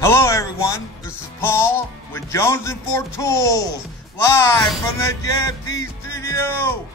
Hello, everyone. This is Paul with Jonesing For Tools, live from the JFT studio.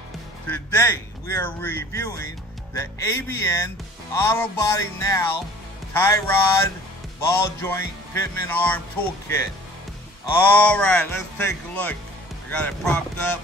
Today, we are reviewing the ABN Auto Body Now tie rod ball joint pitman arm toolkit. All right, let's take a look. I got it propped up.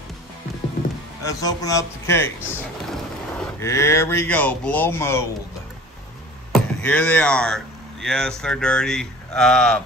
Let's open up the case. Here we go, blow mold. And here they are. Yes, they're dirty. Uh,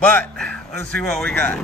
but let's see what we got.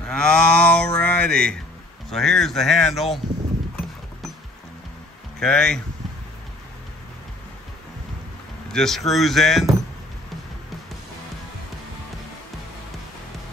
Alrighty. So here's the handle. Okay. It just screws in.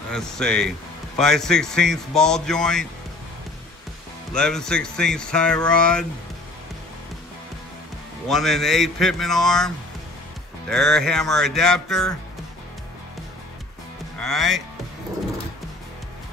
Let's see. 5 16 ball joint. 11 16 tie rod. 1 and 8 pitman arm. The hammer adapter. Alright.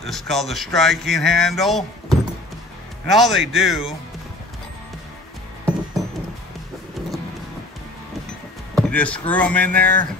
This is called the striking handle. And all they do, you just screw them in there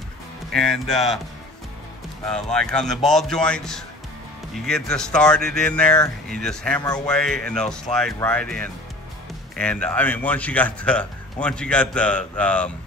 and uh, uh, like on the ball joints, you get this started in there, you just hammer away and they'll slide right in. And I mean, once you got the, once you got the, um,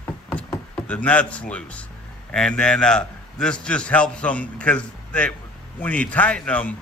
the nuts loose. And then uh, this just helps them because they, when you tighten them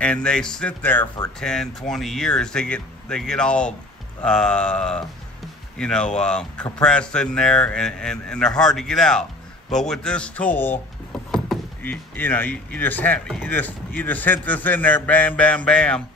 and they sit there for 10, 20 years, they get, they get all, uh, you know, uh, compressed in there and, and, and, they're hard to get out. But with this tool, you, you know, you, you just have, you just, you just hit this in there, bam, bam, bam,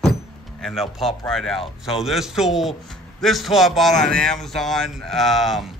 and they'll pop right out. So this tool, this tool I bought on Amazon, um,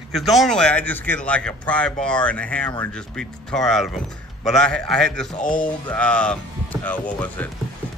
because normally I just get like a pry bar and a hammer and just beat the tar out of them. But I, I had this old, um, uh, what was it?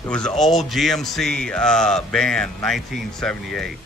It was an old GMC uh, van, 1978.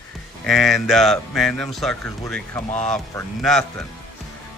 And uh, man, them suckers wouldn't come off for nothing.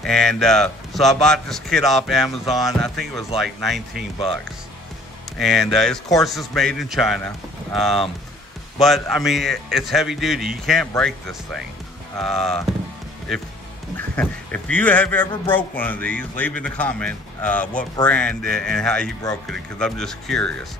And uh, so I bought this kit off Amazon. I think it was like 19 bucks. And uh, of course, it's made in China. Um, but I mean, it, it's heavy duty. You can't break this thing. Uh, if if you have ever broke one of these, leave in a comment uh, what brand and how you broke it, because I'm just curious.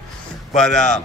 But uh,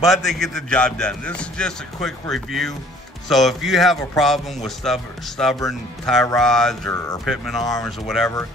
but they get the job done. This is just a quick review. So if you have a problem with stubborn, stubborn tie rods or, or pitman arms or whatever,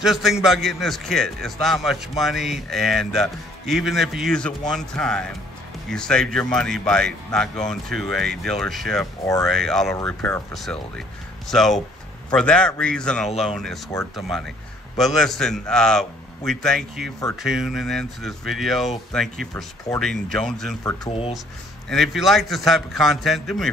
just think about getting this kit. It's not much money, and uh, even if you use it one time, you saved your money by not going to a dealership or a auto repair facility. So for that reason alone, it's worth the money. But listen, uh, we thank you for tuning into this video. Thank you for supporting Jonesing for Tools. And if you like this type of content, do me a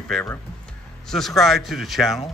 favor. Subscribe to the channel,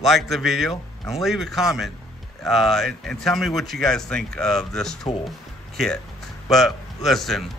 like the video, and leave a comment. Uh, and, and, tell me what you guys think of this tool kit. But listen,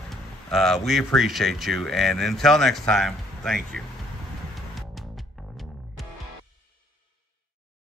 uh, we appreciate you. And until next time, thank you.